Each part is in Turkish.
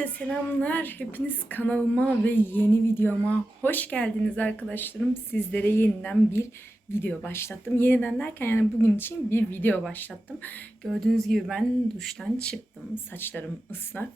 Herkese selamlar. Hepiniz kanalıma ve yeni videoma hoş geldiniz arkadaşlarım. Sizlere yeniden bir video başlattım. Yeniden derken yani bugün için bir video başlattım. Gördüğünüz gibi ben duştan çıktım. Saçlarım ıslak.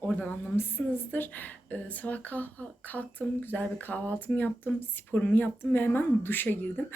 Oradan anlamışsınızdır. Ee, sabah kalktım, güzel bir kahvaltımı yaptım, sporumu yaptım ve hemen duşa girdim.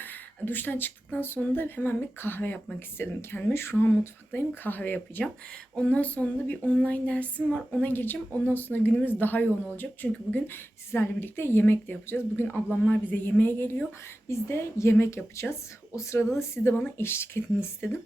Duştan çıktıktan sonra da hemen bir kahve yapmak istedim kendime. Şu an mutfaktayım, kahve yapacağım. Ondan sonra da bir online dersim var, ona gireceğim. Ondan sonra günümüz daha yoğun olacak. Çünkü bugün sizlerle birlikte yemek de yapacağız. Bugün ablamlar bize yemeğe geliyor. Biz de yemek yapacağız. O sırada da siz de bana eşlik edin istedim.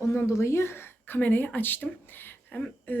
Ondan dolayı kamerayı açtım. Hem e,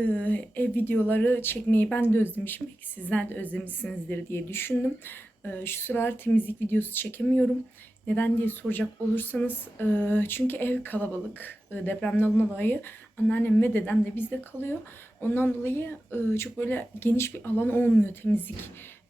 ev videoları çekmeyi ben de özlemişim. Peki sizler de özlemişsinizdir diye düşündüm. E, şu sıralar temizlik videosu çekemiyorum. Neden diye soracak olursanız e, çünkü ev kalabalık. E, depremden dolayı anneannem ve dedem de bizde kalıyor. Ondan dolayı e, çok böyle geniş bir alan olmuyor temizlik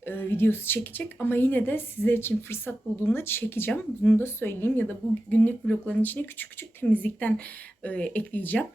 videosu çekecek ama yine de sizler için fırsat bulduğumda çekeceğim. Bunu da söyleyeyim ya da bu günlük vlogların içine küçük küçük temizlikten ekleyeceğim.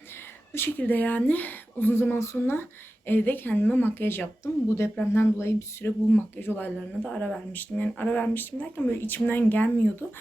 Bu şekilde yani uzun zaman sonra evde kendime makyaj yaptım. Bu depremden dolayı bir süre bu makyaj olaylarına da ara vermiştim. Yani ara vermiştim derken böyle içimden gelmiyordu.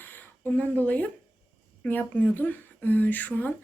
Ondan dolayı yapmıyordum. Ee, şu an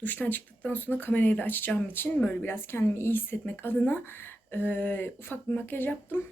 duştan çıktıktan sonra kamerayı da açacağım için böyle biraz kendimi iyi hissetmek adına e, ufak bir makyaj yaptım.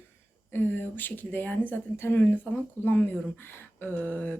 E, bu şekilde yani zaten ten ürünü falan kullanmıyorum. E,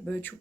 böyle çok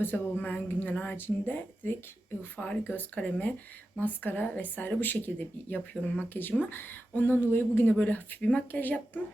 özel olmayan günler haricinde direkt e, far, göz kalemi, maskara vesaire bu şekilde bir yapıyorum makyajımı. Ondan dolayı bugün de böyle hafif bir makyaj yaptım.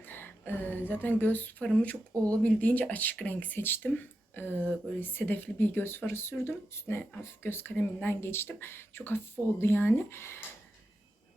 Ee, zaten göz farımı çok olabildiğince açık renk seçtim. Ee, böyle sedefli bir göz farı sürdüm. Üstüne hafif göz kaleminden geçtim. Çok hafif oldu yani.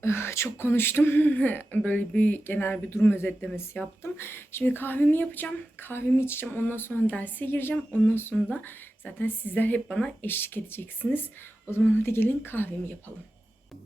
Eh, Çok konuştum. Böyle bir genel bir durum özetlemesi yaptım. Şimdi kahvemi yapacağım. Kahvemi içeceğim. Ondan sonra derse gireceğim. Ondan sonra da zaten sizler hep bana eşlik edeceksiniz. O zaman hadi gelin kahvemi yapalım.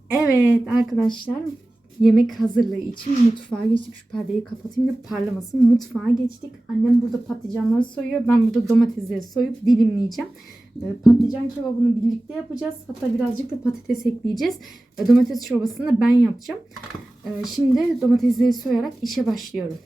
Evet arkadaşlar yemek hazırlığı için mutfağa geçtik. Şu perdeyi kapatayım da parlamasın. Mutfağa geçtik. Annem burada patlıcanları soyuyor. Ben burada domatesleri soyup dilimleyeceğim. Ee, Patlıcan kebabını birlikte yapacağız. Hatta birazcık da patates ekleyeceğiz. Ee, Domates çorbasını da ben yapacağım. Ee, Şimdi domatesleri soyarak işe başlıyorum.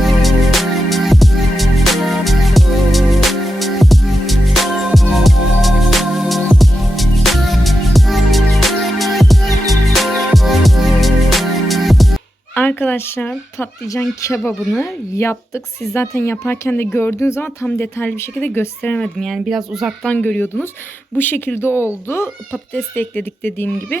Arkadaşlar patlıcan kebabını yaptık. Siz zaten yaparken de gördünüz ama tam detaylı bir şekilde gösteremedim. Yani biraz uzaktan görüyordunuz. Bu şekilde oldu. Patates de ekledik dediğim gibi.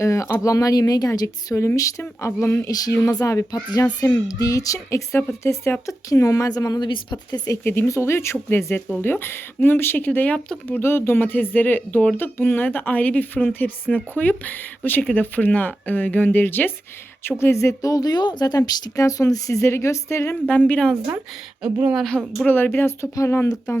Ee, ablamlar yemeğe gelecekti söylemiştim. Ablamın eşi Yılmaz abi patlıcan sevdiği için ekstra patates de yaptık ki normal zamanda da biz patates eklediğimiz oluyor. Çok lezzetli oluyor. Bunu bir şekilde yaptık. Burada domatesleri doğradık. Bunları da ayrı bir fırın tepsisine koyup bu şekilde fırına e, göndereceğiz. Çok lezzetli oluyor. Zaten piştikten sonra sizlere gösteririm. Ben birazdan e, buralar buraları biraz toparlandıktan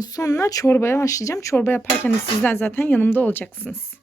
sonra çorbaya başlayacağım. Çorba yaparken de sizler zaten yanımda olacaksınız.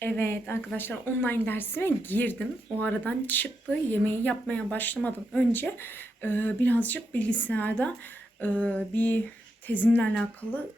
Evet arkadaşlar online dersime girdim. O aradan çıktı. Yemeği yapmaya başlamadan önce e, birazcık bilgisayarda e, bir tezimle alakalı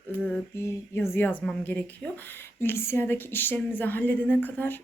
bir yazı yazmam gerekiyor. Bilgisayardaki işlerimizi halledene kadar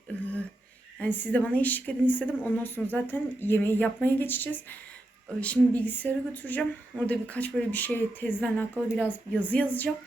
yani siz de bana eşlik edin istedim. Ondan sonra zaten yemeği yapmaya geçeceğiz. E, Şimdi bilgisayara götüreceğim. Orada birkaç böyle bir şey tezle alakalı biraz yazı yazacağım.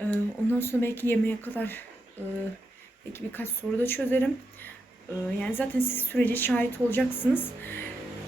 E, Ondan sonra belki yemeğe kadar e, belki birkaç soru da çözerim. E, Yani zaten siz sürece şahit olacaksınız.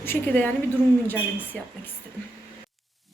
Bu şekilde yani bir durum güncellemesi yapmak istedim.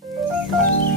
Evet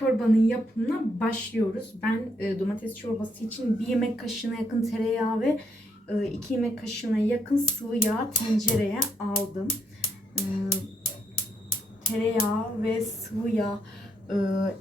çorbanın yapımına başlıyoruz. Ben e, domates çorbası için bir yemek kaşığına yakın tereyağı ve e, iki yemek kaşığına yakın sıvı yağ tencereye aldım. E, tereyağı ve sıvı yağ e,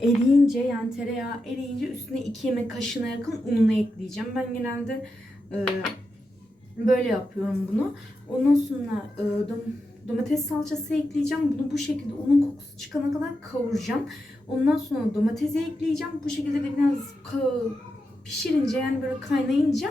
eriyince yani tereyağı eriyince üstüne iki yemek kaşığına yakın ununu ekleyeceğim. Ben genelde e, böyle yapıyorum bunu. Ondan sonra e, dom- domates salçası ekleyeceğim. Bunu bu şekilde unun kokusu çıkana kadar kavuracağım. Ondan sonra domatesi ekleyeceğim. Bu şekilde de biraz pişirince yani böyle kaynayınca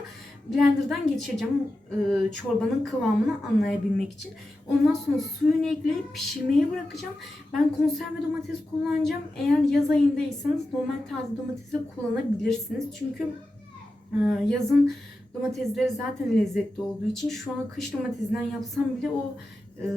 blenderdan geçireceğim e, çorbanın kıvamını anlayabilmek için. Ondan sonra suyunu ekleyip pişirmeye bırakacağım. Ben konserve domates kullanacağım. Eğer yaz ayındaysanız normal taze domatesi kullanabilirsiniz. Çünkü e, yazın domatesleri zaten lezzetli olduğu için şu an kış domatesinden yapsam bile o e,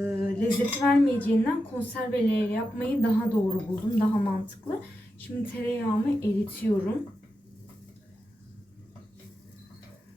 lezzeti vermeyeceğinden konserveyle yapmayı daha doğru buldum. Daha mantıklı. Şimdi tereyağımı eritiyorum.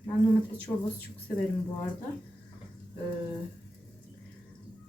Ben domates çorbası çok severim bu arada. Ee,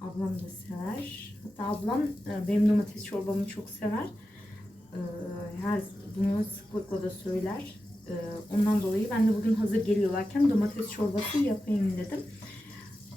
ablam da sever. Hatta ablam e, benim domates çorbamı çok sever. Ee, her bunu sıklıkla da söyler. Ee, ondan dolayı ben de bugün hazır geliyorlarken domates çorbası yapayım dedim.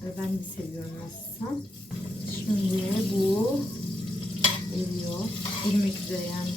Ee, ben de seviyorum nasılsa. Şimdi bu eriyor. Erimek üzere yani.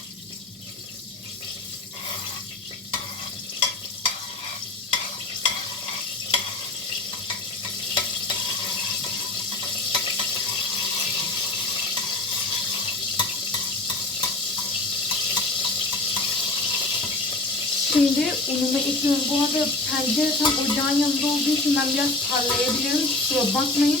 Şimdi unumu ekliyorum. Bu arada pencere tam ocağın yanında olduğu için ben biraz parlayabilirim. Kusura bakmayın.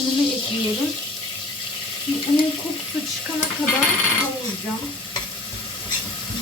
Unumu ekliyorum. Şimdi unun kokusu çıkana kadar kavuracağım.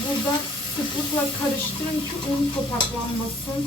Burada sıklıkla karıştırın ki un topaklanmasın.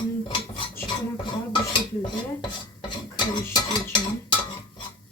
Unun kokusu çıkana kadar bu şekilde karıştıracağım.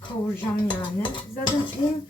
Kavuracağım yani. Zaten un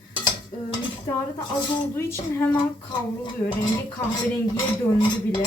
e, miktarı da az olduğu için hemen kavruluyor. Rengi kahverengiye döndü bile.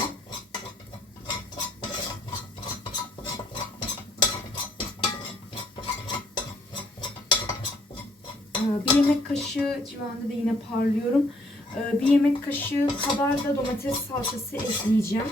Ee, Bir yemek kaşığı civarında da yine parlıyorum. Ee, Bir yemek kaşığı kadar da domates salçası ekleyeceğim.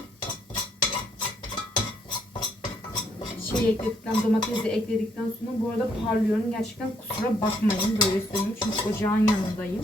Şey ekledikten, domatesi ekledikten sonra bu arada parlıyorum. Gerçekten kusura bakmayın böyle söyleyeyim. Çünkü ocağın yanındayım.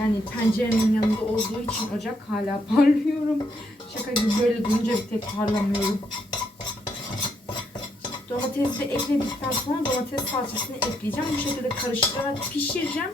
Yani penceremin yanında olduğu için ocak hala parlıyorum. Şaka gibi böyle durunca bir tek parlamıyorum. Domatesi de ekledikten sonra domates salçasını ekleyeceğim. Bu şekilde karıştırarak pişireceğim.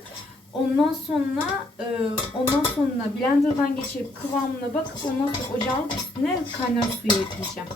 Ondan sonra e, ondan sonra blenderdan geçirip kıvamına bakıp ondan sonra ocağın üstüne kaynar suyu ekleyeceğim.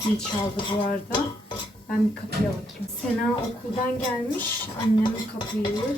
Zil çaldı bu arada. Ben bir kapıya bakayım. Sena okuldan gelmiş. Annem kapıyı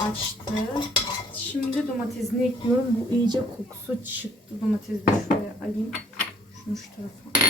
açtı. Şimdi domatesini ekliyorum. Bu iyice kokusu çıktı. Domatesi de şuraya alayım. Şunu şu tarafa.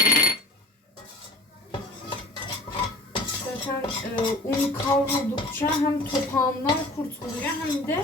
Zaten e, un kavruldukça hem topağından kurtuluyor hem de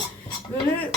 böyle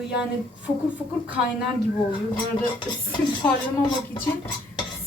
e, yani fokur fokur kaynar gibi oluyor. Bu arada parlamamak için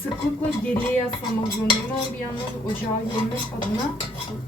sıklıkla geriye yaslanmak zorundayım ama bir yandan da ocağı görmek adına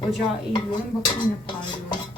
ocağı eğiliyorum. Bakın ne parlıyor.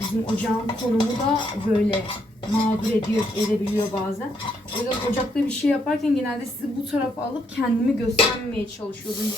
Bizim ocağın konumu da böyle mağdur ediyor, edebiliyor bazen. O yüzden ocakta bir şey yaparken genelde sizi bu tarafa alıp kendimi göstermemeye çalışıyordum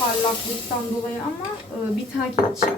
parlaklıktan dolayı ama e, bir takipçim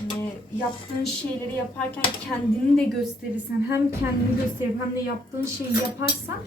e, yaptığın şeyleri yaparken kendini de gösterirsen hem kendini gösterip hem de yaptığın şeyi yaparsan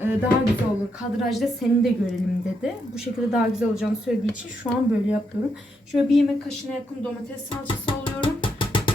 e, daha güzel olur. Kadrajda seni de görelim dedi. Bu şekilde daha güzel olacağını söylediği için şu an böyle yapıyorum. Şöyle bir yemek kaşığına yakın domates salçası alıyorum.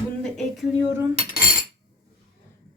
Bunu da ekliyorum.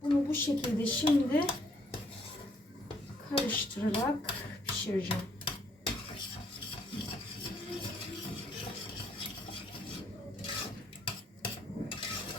Bunu bu şekilde şimdi karıştırarak pişireceğim.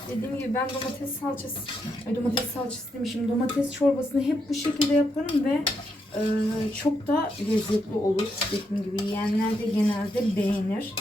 Dediğim gibi ben domates salçası, ay domates salçası demişim. Domates çorbasını hep bu şekilde yaparım ve e, çok da lezzetli olur. Dediğim gibi yiyenler de genelde beğenir.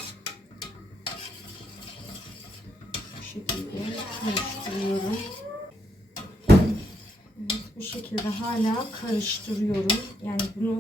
Bu şekilde karıştırıyorum. Evet, bu şekilde hala karıştırıyorum. Yani bunu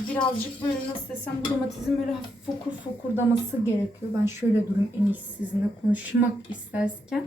birazcık böyle nasıl desem bu domatesin böyle hafif fokur fokurdaması gerekiyor. Ben şöyle durayım en iyisi sizinle konuşmak isterken.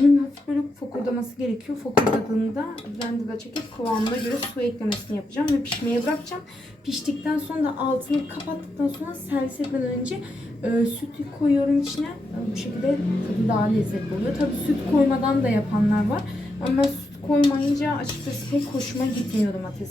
Bunun hafif böyle fokurdaması gerekiyor. Fokurdadığında blenderda çekip kıvamına göre su eklemesini yapacağım ve pişmeye bırakacağım. Piştikten sonra da altını kapattıktan sonra servis etmeden önce e, sütü koyuyorum içine. E, bu şekilde tadı daha lezzetli oluyor. Tabii süt koymadan da yapanlar var. Ama ben süt koymayınca açıkçası pek hoşuma gitmiyor domates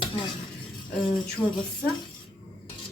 e, çorbası.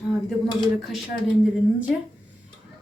Aa, bir de buna böyle kaşar rendelenince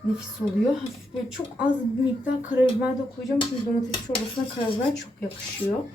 nefis oluyor. Hafif böyle çok az bir miktar karabiber de koyacağım. Çünkü domates çorbasına karabiber çok yakışıyor.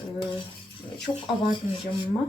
Ee, çok abartmayacağım ama.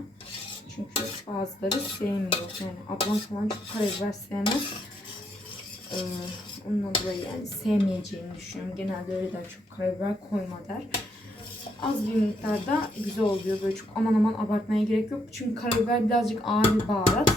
Çünkü bazıları sevmiyor. Yani ablam falan çok karabiber sevmez. Ee, ondan dolayı yani sevmeyeceğini düşünüyorum. Genelde öyle der. Çok karabiber koyma der. Az bir miktarda güzel oluyor. Böyle çok aman aman abartmaya gerek yok. Çünkü karabiber birazcık ağır bir baharat.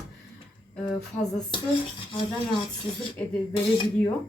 Ee, fazlası bazen rahatsızlık verebiliyor.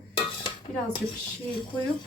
Birazcık şey koyup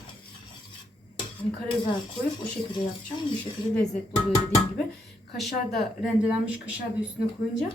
Yani karabiber koyup o şekilde yapacağım. Bu şekilde lezzetli oluyor dediğim gibi. Kaşar da rendelenmiş kaşar da üstüne koyunca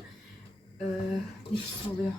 e, nefis oluyor.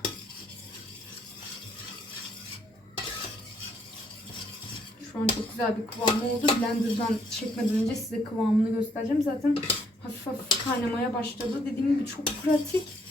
Şu an çok güzel bir kıvamı oldu. Blender'dan çekmeden önce size kıvamını göstereceğim. Zaten hafif hafif kaynamaya başladı. Dediğim gibi çok pratik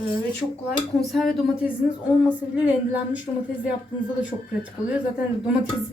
e, ve çok kolay. Konserve domatesiniz olmasa bile rendelenmiş domatesle yaptığınızda da çok pratik oluyor. Zaten domates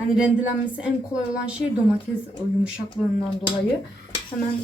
yani rendelenmesi en kolay olan şey domates o yumuşaklığından dolayı. Hemen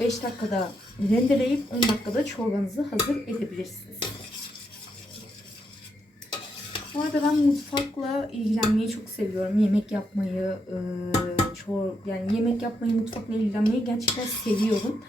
5 dakikada rendeleyip 10 dakikada çorbanızı hazır edebilirsiniz. Bu arada ben mutfakla ilgilenmeyi çok seviyorum. Yemek yapmayı, e, çor yani yemek yapmayı, mutfakla ilgilenmeyi gerçekten seviyorum.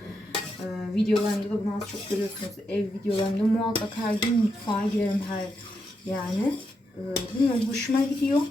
E, videolarımda da bunu az çok görüyorsunuz. Ev videolarımda muhakkak her gün mutfağa girerim her yani. E, bilmiyorum hoşuma gidiyor.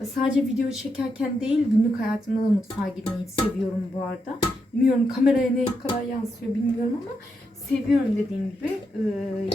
E, Sadece video çekerken değil günlük hayatımda da mutfağa girmeyi seviyorum bu arada. Bilmiyorum kameraya ne kadar yansıyor bilmiyorum ama seviyorum dediğim gibi. E,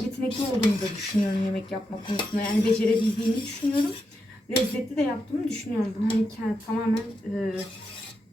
yetenekli olduğumu da düşünüyorum yemek yapma konusunda. Yani becerebildiğimi düşünüyorum. Lezzetli de yaptığımı düşünüyorum. Bunu hani tamamen e,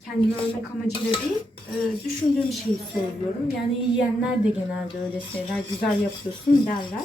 kendimi övmek amacıyla değil, e, düşündüğüm şeyi söylüyorum. Yani yiyenler de genelde öyle şeyler, güzel yapıyorsun derler.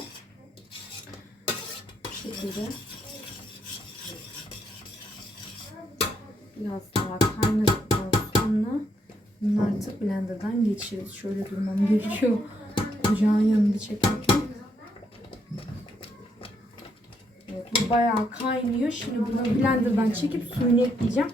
Bu şekilde. Biraz daha kaynadıktan sonra bunları artık blenderdan geçiririz. Şöyle durmam gerekiyor. Ocağın yanında çekerken. Evet, bu bayağı kaynıyor. Şimdi bunu blenderdan çekip suyunu ekleyeceğim.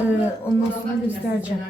Ee, ondan sonra göstereceğim.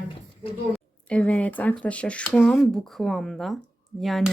Evet arkadaşlar şu an bu kıvamda. Yani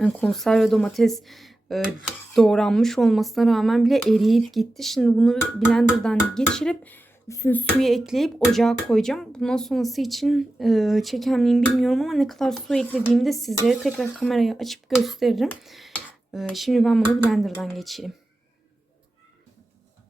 yani konserve domates e, doğranmış olmasına rağmen bile eriyip gitti. Şimdi bunu blenderdan geçirip üstüne suyu ekleyip ocağa koyacağım. Bundan sonrası için e, çeker miyim bilmiyorum ama ne kadar su eklediğimi de sizlere tekrar kamerayı açıp gösteririm. E, şimdi ben bunu blenderdan geçireyim.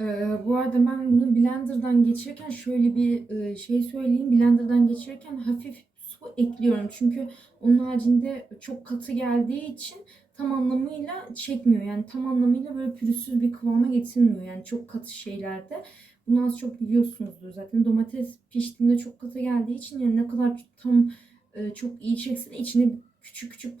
Ee, bu arada ben blenderdan geçirirken şöyle bir e, şey söyleyeyim. Blenderdan geçirirken hafif su ekliyorum. Çünkü onun haricinde çok katı geldiği için tam anlamıyla çekmiyor. Yani tam anlamıyla böyle pürüzsüz bir kıvama getirmiyor. Yani çok katı şeylerde. Bunu az çok biliyorsunuzdur. Zaten domates piştiğinde çok katı geldiği için yani ne kadar tam e, çok iyi çekse de içine küçük küçük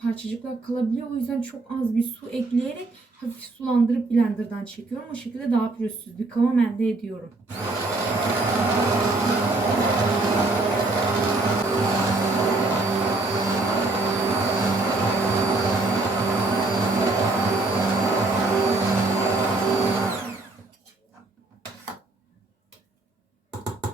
parçacıklar kalabiliyor. O yüzden çok az bir su ekleyerek hafif sulandırıp blenderdan çekiyorum. O şekilde daha pürüzsüz bir kıvam elde ediyorum.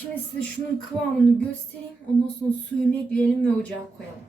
Şimdi size şunun kıvamını göstereyim. Ondan sonra suyunu ekleyelim ve ocağa koyalım.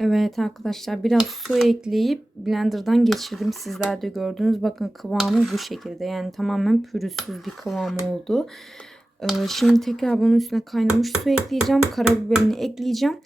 Evet arkadaşlar biraz su ekleyip blenderdan geçirdim. Sizler de gördünüz. Bakın kıvamı bu şekilde. Yani tamamen pürüzsüz bir kıvam oldu. Ee, şimdi tekrar bunun üstüne kaynamış su ekleyeceğim. Karabiberini ekleyeceğim.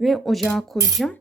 Ve ocağa koyacağım.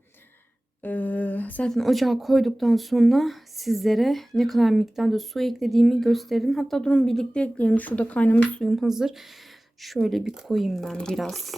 Ee, zaten ocağa koyduktan sonra sizlere ne kadar miktarda su eklediğimi gösteririm. Hatta durun birlikte ekleyelim. Şurada kaynamış suyum hazır. Şöyle bir koyayım ben biraz.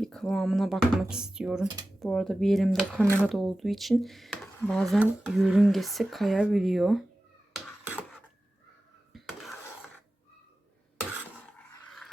bir kıvamına bakmak istiyorum. Bu arada bir elimde kamerada olduğu için bazen yörüngesi kayabiliyor.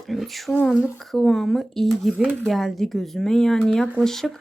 Evet şu anlık kıvamı iyi gibi geldi gözüme. Yani yaklaşık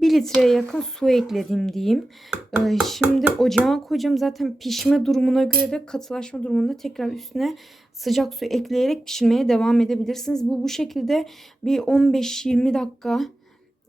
1 litreye yakın su ekledim diyeyim. E, şimdi ocağa koyacağım. Zaten pişme durumuna göre de katılaşma durumunda tekrar üstüne sıcak su ekleyerek pişirmeye devam edebilirsiniz. Bu bu şekilde bir 15-20 dakika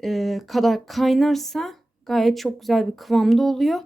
e, kadar kaynarsa gayet çok güzel bir kıvamda oluyor.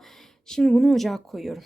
Şimdi bunu ocağa koyuyorum.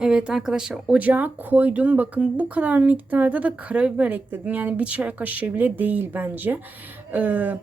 Evet arkadaşlar ocağa koydum. Bakın bu kadar miktarda da karabiber ekledim. Yani bir çay kaşığı bile değil bence. Ee,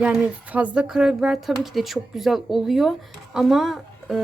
yani fazla karabiber tabii ki de çok güzel oluyor. Ama e,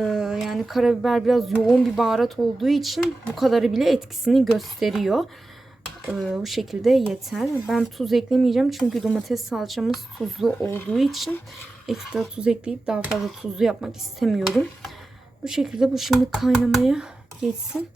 yani karabiber biraz yoğun bir baharat olduğu için bu kadarı bile etkisini gösteriyor. Ee, bu şekilde yeter. Ben tuz eklemeyeceğim çünkü domates salçamız tuzlu olduğu için ekstra tuz ekleyip daha fazla tuzlu yapmak istemiyorum. Bu şekilde bu şimdi kaynamaya geçsin.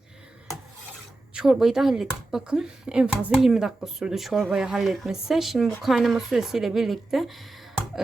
Çorbayı da hallettik. Bakın en fazla 20 dakika sürdü çorbayı halletmesi. Şimdi bu kaynama süresiyle birlikte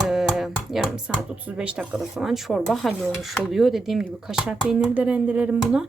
e, yarım saat 35 dakikada falan çorba hallolmuş oluyor. Dediğim gibi kaşar peyniri de rendelerim buna.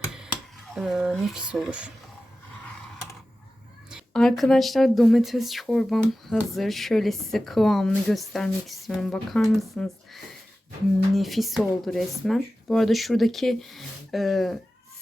E, nefis olur. Arkadaşlar domates çorbam hazır. Şöyle size kıvamını göstermek istiyorum. Bakar mısınız? Nefis oldu resmen. Bu arada şuradaki e,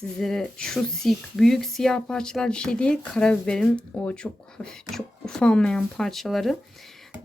sizlere şu si büyük siyah parçalar bir şey değil. Karabiberin o çok hafif çok ufalmayan parçaları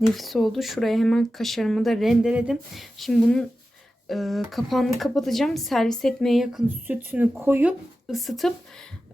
nefis oldu. Şuraya hemen kaşarımı da rendeledim. Şimdi bunun e, kapağını kapatacağım. Servis etmeye yakın sütünü koyup ısıtıp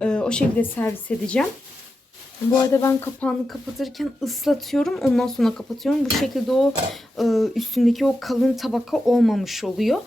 e, o şekilde servis edeceğim. Bu arada ben kapağını kapatırken ıslatıyorum. Ondan sonra kapatıyorum. Bu şekilde o e, üstündeki o kalın tabaka olmamış oluyor.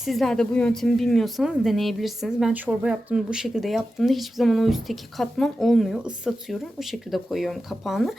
Sizler de bu yöntemi bilmiyorsanız deneyebilirsiniz. Ben çorba yaptığımda bu şekilde yaptığımda hiçbir zaman o üstteki katman olmuyor. Islatıyorum. Bu şekilde koyuyorum kapağını.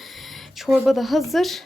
Çorba da hazır.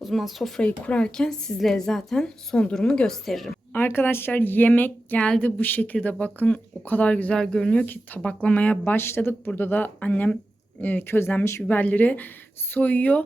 O zaman sofrayı kurarken sizlere zaten son durumu gösteririm. Arkadaşlar yemek geldi bu şekilde bakın o kadar güzel görünüyor ki tabaklamaya başladık. Burada da annem e, közlenmiş biberleri soyuyor.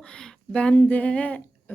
Ben de e,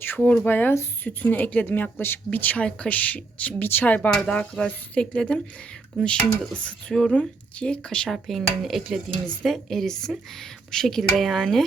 çorbaya sütünü ekledim. Yaklaşık bir çay kaşığı, bir çay bardağı kadar süt ekledim. Bunu şimdi ısıtıyorum ki kaşar peynirini eklediğimizde erisin. Bu şekilde yani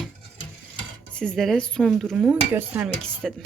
sizlere son durumu göstermek istedim.